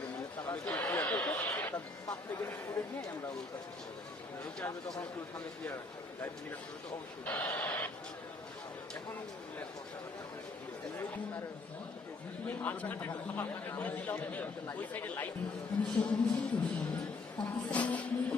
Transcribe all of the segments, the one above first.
করতে তার অবশ্যই এখন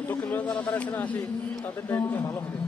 দক্ষিণ যারা তারা এখানে আসি তাদের দায়িত্ব ভালো হবে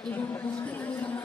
নভেম্বর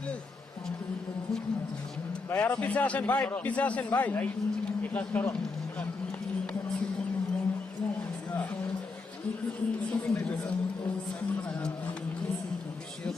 প্লিজ তাকে অভ্যর্থনা জানান ভাই আরও পিছিয়ে আসেন ভাই পিছিয়ে আসেন ভাই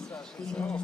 ক্লাস করো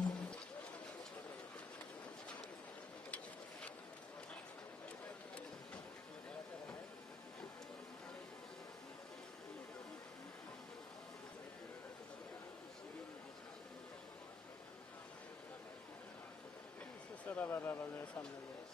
সামনে নিজেদের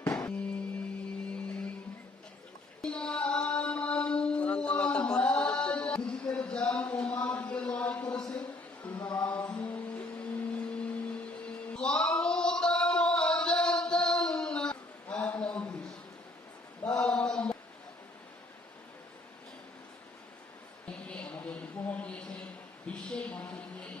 공원에서의 미셸 마틴의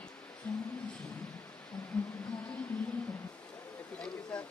Thank you, sir.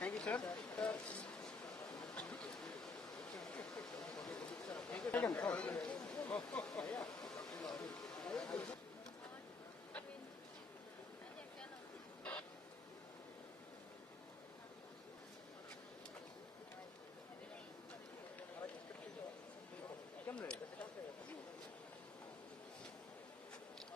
Thank you, sir.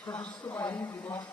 সশস্ত্র বাহিনী দিবস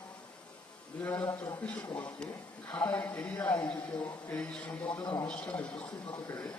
হাজার চব্বিশ উপলক্ষে ঘাটাইল এরিয়া আয়োজিত এই সংবর্ধনা অনুষ্ঠানে উপস্থিত হতে পেরে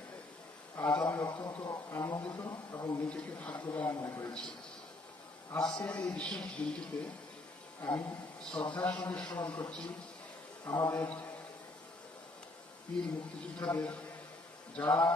আজ আমি অত্যন্ত আনন্দিত এবং নিজেকে ভাগ্যবান মনে করেছি। আজকের এই বিশেষ দিনটিতে আমি শ্রদ্ধার সঙ্গে স্মরণ করছি আমাদের বীর মুক্তিযোদ্ধাদের যারা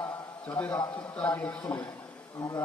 যাদের আত্মত্যাগের ফলে আমরা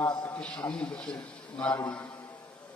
আজ একটি স্বাধীন দেশের নাগরিক।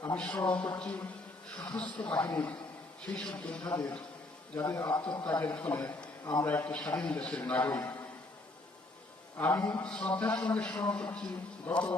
আমি স্মরণ করছি সশস্ত্র বাহিনীর সেই সব যোদ্ধাদের, যাদের আত্মত্যাগের ফলে আমরা একটি স্বাধীন দেশের নাগরিক। আমি শ্রদ্ধার সঙ্গে স্মরণ করছি গত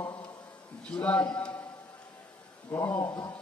জুলাই গণ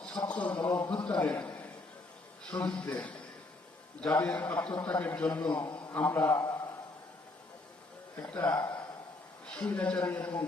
ছাত্র শহীদদের যাদের আত্মত্যাগের জন্য আমরা একটা সুবিধাচারী এবং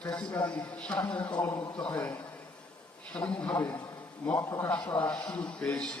ফ্যাসিবাদী শাসনের কবলমুক্ত হয়ে স্বাধীনভাবে মত প্রকাশ করার সুযোগ পেয়েছে।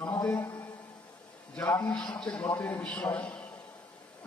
আমাদের জাতির সবচেয়ে গর্বের বিষয়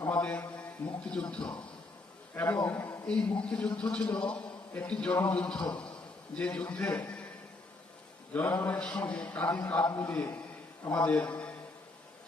আমাদের মুক্তিযুদ্ধ। এবং এই মুক্তিযুদ্ধ ছিল একটি জনযুদ্ধ, যে যুদ্ধে জনগণের সঙ্গে কাঁধে কাঁধ মিলিয়ে আমাদের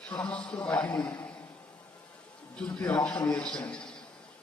সশস্ত্র বাহিনী যুদ্ধে অংশ নিয়েছেন।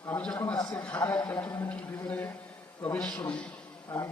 আমি যখন আজকে ঘাটায় ক্যান্টনমেন্টের ভিতরে প্রবেশ করি, আমি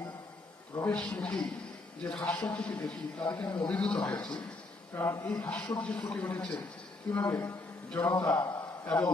প্রবেশমুখী যে ভাস্কর্যটি দেখি, তাদেরকে আমি অভিভূত হয়েছি। কারণ এই ভাস্কর্যে ফুটে উঠেছে, কীভাবে জনতা এবং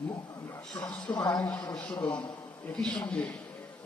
সশস্ত্র বাহিনীর সদস্যগণ একই সঙ্গে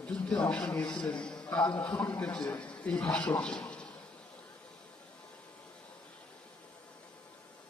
যুদ্ধে অংশ নিয়েছিলেন তা যেন ফুটে উঠেছে এই ভাস্কর্য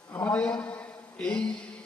আমাদের এই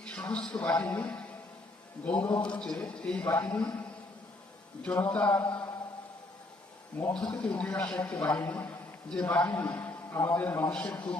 সশস্ত্র বাহিনী গৌরব হচ্ছে এই বাহিনী জনতার মধ্য থেকে উঠে আসা একটি বাহিনী। যে বাহিনী আমাদের মানুষের খুব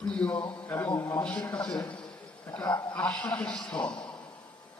প্রিয় এবং মানুষের কাছে একটা আশ্বাসের স্থল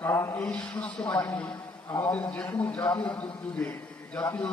কারণ এই সশস্ত্র বাহিনী আমাদের যে কোনো জাতীয় দুর্যোগে জাতীয়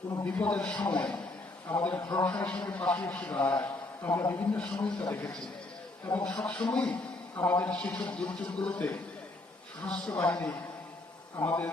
কোনো বিপদের সময় আমাদের ভরসা হিসেবে পাশে এসে দাঁড়ায়। আমরা বিভিন্ন সময় তা দেখেছি। এবং সবসময়ই আমাদের সেসব দুর্যোগগুলোতে সশস্ত্র বাহিনী আমাদের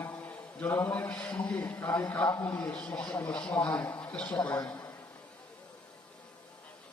জনগণের সঙ্গে কাঁধে কাঁধ মিলিয়ে সমস্যাগুলো সমাধানের চেষ্টা করেন।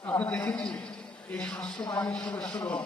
আমরা দেখেছি এই সশস্ত্র বাহিনীর সদস্যগণ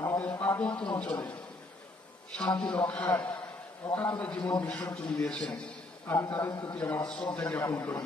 আমাদের পার্বত্য অঞ্চলে শান্তি রক্ষায় অকাতরে জীবন বিসর্জন দিয়েছেন আমি তাদের প্রতি আমার শ্রদ্ধা জ্ঞাপন করি।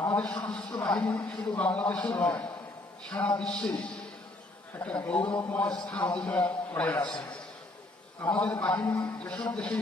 আমাদের সশস্ত্র বাহিনী শুধু বাংলাদেশে নয়, সারা বিশ্বেই একটা গৌরবময় স্থান অধিকার করে আছে। আমাদের বাহিনী যেসব দেশে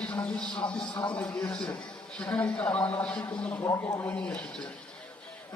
শান্তি স্থাপনে গিয়েছে সেখানে তার বাংলাদেশের জন্য গর্ব বয়ে নিয়ে এসেছে।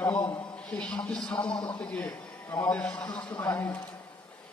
এবং সেই শান্তি স্থাপন করতে গিয়ে আমাদের সশস্ত্র বাহিনী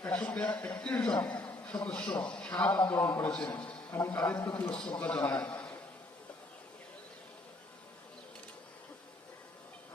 একশো একত্রিশ জন সদস্য শাহাদ বরণ করেছেন। আমি তাদের প্রতি শ্রদ্ধা জানাই।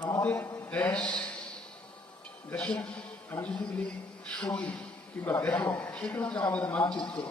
আমাদের দেশ, দেশের, আমি যদি বলি শরীর কিংবা দেহ, সেটা হচ্ছে আমাদের মানচিত্র,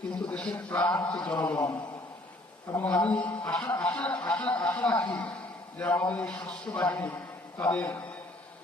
কিন্তু দেশের প্রাণ হচ্ছে জনগণ। এবং আমি আশা আশা আশা আশা রাখি যে আমাদের এই সশস্ত্র বাহিনী তাদের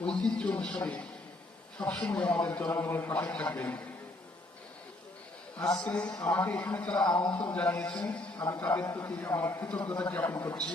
ঐতিহ্য অনুসারে সবসময় আমাদের জনগণের পাশে থাকবেন আজকে আমাকে এখানে তারা আমন্ত্রণ জানিয়েছেন। আমি তাদের প্রতি আমার কৃতজ্ঞতা জ্ঞাপন করছি।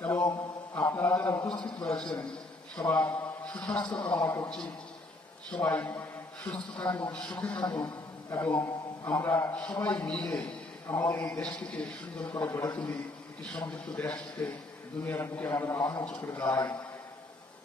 এবং আপনারা যারা উপস্থিত রয়েছেন, সবার সুস্বাস্থ্য কামনা করছি। সবাই সুস্থ থাকুন, সুখে থাকুন এবং আমরা সবাই মিলে আমাদের এই দেশটিকে সুন্দর করে গড়ে তুলি। একটি সমৃদ্ধ দেশকে দুনিয়ার বুকে আমরা মাথা করে দাঁড়াই।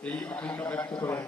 এই আকাঙ্ক্ষা ব্যক্ত করে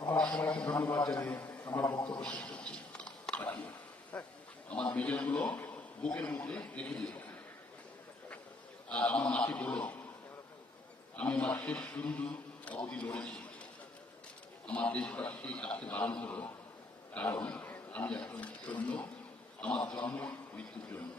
আমার সবাইকে ধন্যবাদ জানিয়ে আমার বক্তব্য শেষ করছি। আমার মেডেলগুলো বুকের মধ্যে রেখে দিল। আর আমার মাকে বলল, আমি আমার শেষ বিন্দু অবধি লড়েছি। আমার দেশবাসীকে থাকতে বারণ হলো কারণ আমি এখন সৈন্য আমার জন্ম মৃত্যুর জন্য।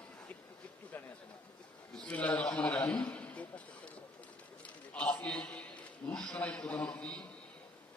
রহমান রাহিম। আজকে অনুষ্ঠানের প্রধান অতিথি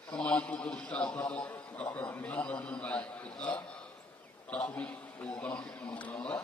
সম্মানিত উপদেষ্টা অধ্যাপক ডক্টর বিধান রঞ্জন রায় পোদ্দার প্রাথমিক ও গণশিক্ষা মন্ত্রণালয়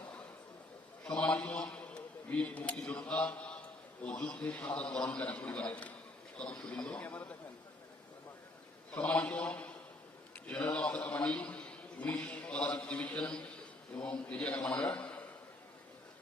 সম্মানিত বীর মুক্তিযোদ্ধা ও যুদ্ধে সাঁতার বরণকারী পরিবারের সদস্যবৃন্দ। সম্মানিত জেনারেল কমান্ডিং উনিশ পদাতিক ডিভিশন এবং এরিয়া কমান্ডার,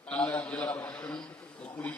টাঙ্গাইল জেলা প্রশাসন ও পুলিশ,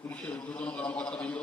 পুলিশের ঊর্ধ্বতন কর্মকর্তাবৃন্দ,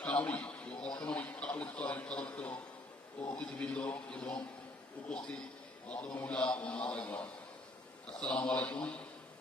সামরিক ও অসামরিক সকল স্তরের সদস্য ও অতিথিবৃন্দ এবং উপস্থিত ভদ্রমহিলা ও আসসালামু আলাইকুম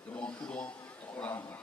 এবং শুভ অপরাহ্ন।